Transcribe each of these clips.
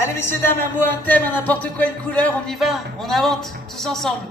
Allez, messieurs, dames, un mot, un thème, un n'importe quoi, une couleur, on y va, on invente, tous ensemble.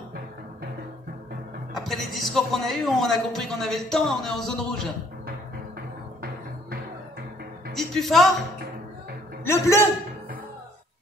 Après les discours qu'on a eus, on a compris qu'on avait le temps, on est en zone rouge. Dites plus fort. Le bleu.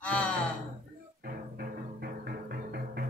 Ah.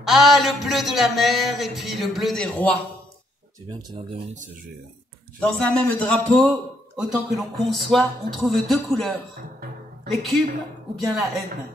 Ah, le bleu de la mer et puis le bleu des rois. Tu viens de tenir deux minutes, ça je vais... Dans un même drapeau, autant que l'on conçoit, on trouve deux couleurs. L'écume ou bien la haine?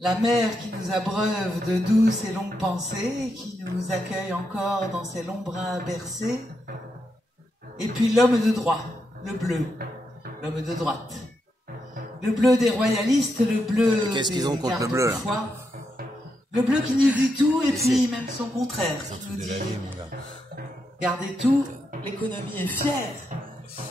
La mer qui nous abreuve de douces et longues pensées, qui nous accueille encore dans ses longs bras bercés. Et puis l'homme de droit, le bleu, l'homme de droite. Le bleu des royalistes, le bleu Qu'est-ce des qu'ils ont contre le bleu, là? gardes-foi. Le bleu qui nous dit tout et puis même son contraire, qui nous dit. Gardez tout, l'économie est fière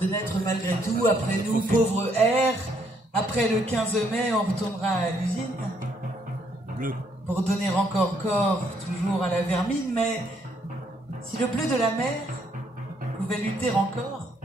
de naître malgré tout. Après nous, pauvres air, après le 15 mai, on retournera à l'usine Bleu. pour donner encore corps toujours à la vermine. Mais si le bleu de la mer pouvait lutter encore,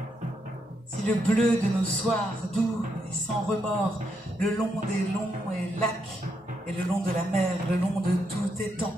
si le bleu de nos soirs doux et sans remords, le long des longs et lacs, et le long de la mer, le long de tout étang,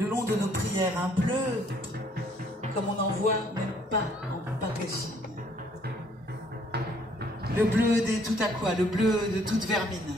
le long de nos prières, un bleu comme on n'en voit même pas en Papéchine. Le bleu des tout à quoi, le bleu de toute vermine.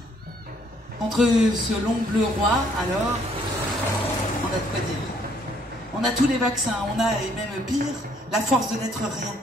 Contre ce long bleu roi, alors, on a de quoi dire. On a tous les vaccins, on a, et même pire, la force de n'être rien.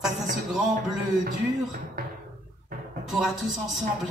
Face à ce grand bleu dur, on pourra tous ensemble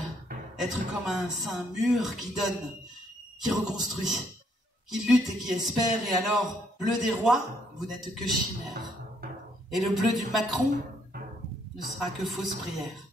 être comme un saint mûr qui donne, qui reconstruit, qui lutte et qui espère, et alors, bleu des rois, vous n'êtes que chimère. Et le bleu du Macron ne sera que fausse prière.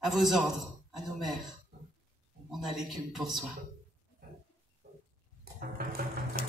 À vos ordres, à nos mères, on a l'écume pour soi.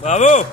Bravo